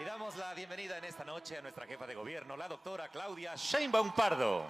Y damos la bienvenida en esta noche a nuestra jefa de gobierno, la doctora Claudia Sheinbaum Pardo.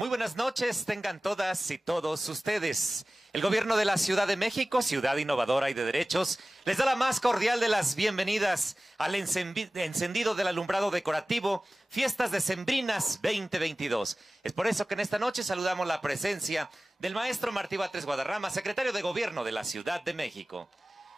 Muy buenas noches, tengan todas y todos ustedes. El gobierno de la Ciudad de México, ciudad innovadora y de derechos, les da la más cordial de las bienvenidas al encendido del alumbrado decorativo Fiestas Decembrinas 2022. Es por eso que en esta noche saludamos la presencia del maestro Martí Batres Guadarrama, secretario de Gobierno de la Ciudad de México.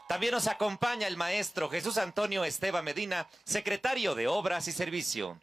También nos acompaña el maestro Jesús Antonio Esteba Medina, secretario de Obras y Servicio.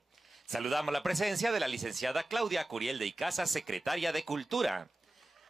Saludamos la presencia de la licenciada Claudia Curiel de Icaza, secretaria de Cultura.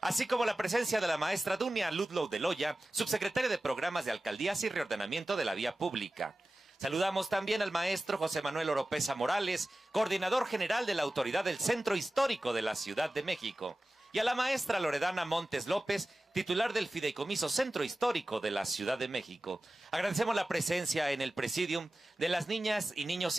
Así como la presencia de la maestra Dunia Ludlow de Loya, subsecretaria de Programas de Alcaldías y Reordenamiento de la Vía Pública. Saludamos también al maestro José Manuel Oropesa Morales, coordinador general de la Autoridad del Centro Histórico de la Ciudad de México. Y a la maestra Loredana Montes López, titular del Fideicomiso Centro Histórico de la Ciudad de México. Agradecemos la presencia en el presidium de las niñas y niños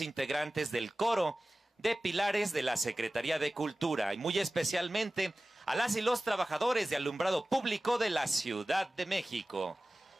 integrantes del coro de pilares de la Secretaría de Cultura y muy especialmente a las y los trabajadores de alumbrado público de la Ciudad de México.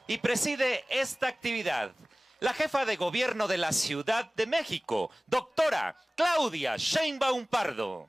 Y preside esta actividad la jefa de gobierno de la Ciudad de México, doctora Claudia Sheinbaum Pardo.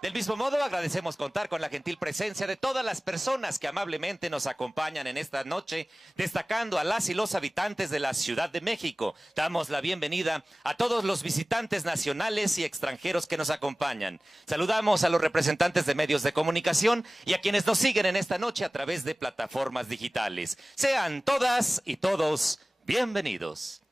Del mismo modo, agradecemos contar con la gentil presencia de todas las personas que amablemente nos acompañan en esta noche, destacando a las y los habitantes de la Ciudad de México. Damos la bienvenida a todos los visitantes nacionales y extranjeros que nos acompañan. Saludamos a los representantes de medios de comunicación y a quienes nos siguen en esta noche a través de plataformas digitales. Sean todas y todos bienvenidos.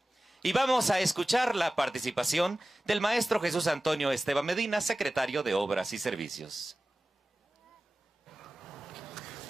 Y vamos a escuchar la participación del maestro Jesús Antonio Esteban Medina, secretario de Obras y Servicios.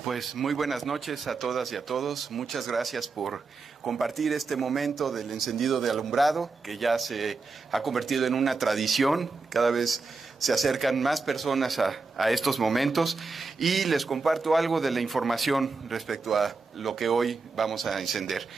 Pues muy buenas noches a todas y a todos. Muchas gracias por compartir este momento del encendido de alumbrado, que ya se ha convertido en una tradición. Cada vez se acercan más personas a, estos momentos y les comparto algo de la información respecto a lo que hoy vamos a encender.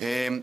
Eh,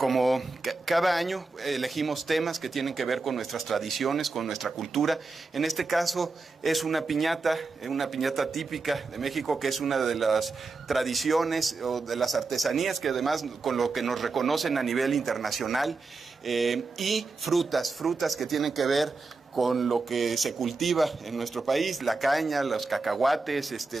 como cada año elegimos temas que tienen que ver con nuestras tradiciones, con nuestra cultura. En este caso es una piñata, eh, una piñata típica de México, que es una de las tradiciones o de las artesanías que además con lo que nos reconocen a nivel internacional. Eh, y frutas, frutas que tienen que ver con lo que se cultiva en nuestro país, la caña, los cacahuates, este,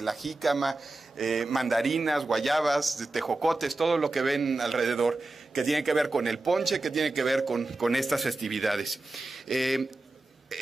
la jícama, eh, mandarinas, guayabas, tejocotes, todo lo que ven alrededor que tiene que ver con el ponche, que tiene que ver con, estas festividades. Eh,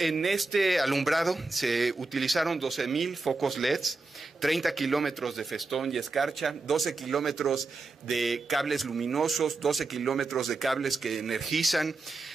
en este alumbrado se utilizaron 12.000 focos LEDs, 30 kilómetros de festón y escarcha, 12 kilómetros de cables luminosos, 12 kilómetros de cables que energizan,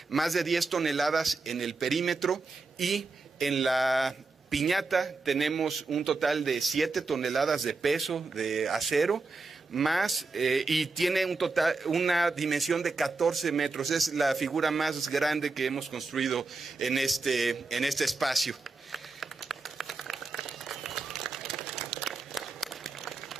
más de 10 toneladas en el perímetro y en la piñata tenemos un total de 7 toneladas de peso de acero, más eh, y tiene un total, una dimensión de 14 metros. Es la figura más grande que hemos construido en este, en este espacio.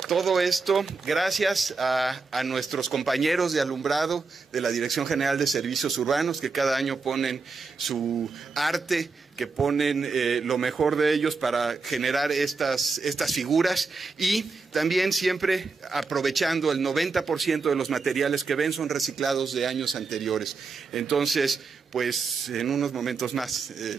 Todo esto gracias a, nuestros compañeros de alumbrado de la Dirección General de Servicios Urbanos que cada año ponen su arte, que ponen eh, lo mejor de ellos para generar estas, estas figuras y también siempre aprovechando el 90% de los materiales que ven son reciclados de años anteriores. Entonces, pues en unos momentos más eh,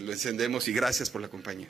lo encendemos y gracias por la compañía.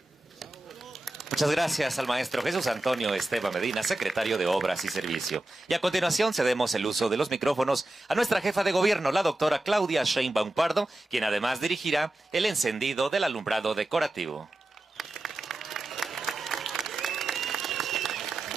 Muchas gracias al maestro Jesús Antonio Esteban Medina, secretario de Obras y Servicio. Y a continuación cedemos el uso de los micrófonos a nuestra jefa de gobierno, la doctora Claudia Sheinbaum Pardo, quien además dirigirá el encendido del alumbrado decorativo.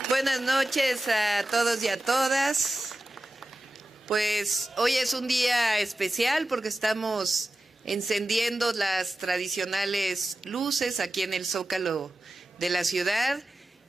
Buenas noches a todos y a todas. Pues hoy es un día especial porque estamos encendiendo las tradicionales luces aquí en el Zócalo de la ciudad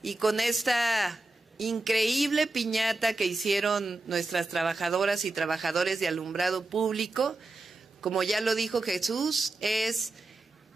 y con esta increíble piñata que hicieron nuestras trabajadoras y trabajadores de alumbrado público, como ya lo dijo Jesús, es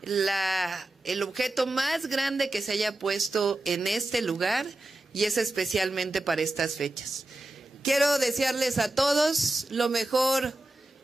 el objeto más grande que se haya puesto en este lugar y es especialmente para estas fechas. Quiero desearles a todos lo mejor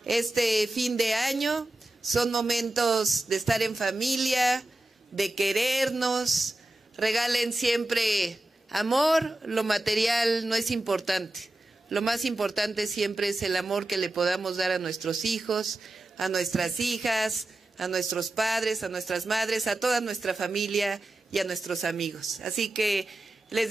este fin de año. Son momentos de estar en familia, de querernos. Regalen siempre amor, lo material no es importante. Lo más importante siempre es el amor que le podamos dar a nuestros hijos, a nuestras hijas, a nuestros padres, a nuestras madres, a toda nuestra familia y a nuestros amigos. Así que les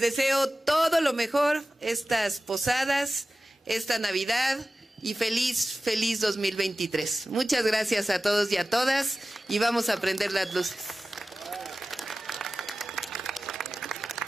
deseo todo lo mejor, estas posadas, esta Navidad y feliz, feliz 2023. Muchas gracias a todos y a todas y vamos a prender las luces.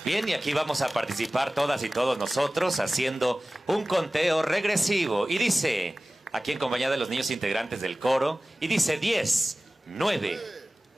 Bien, y aquí vamos a participar todas y todos nosotros haciendo un conteo regresivo. Y dice, aquí en compañía de los niños integrantes del coro, y dice 10, 9,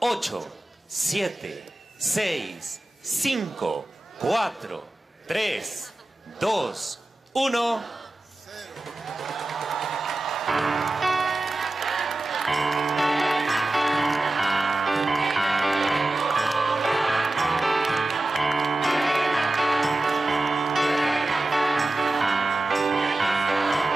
8, 7, 6, 5, 4, 3, 2, 1.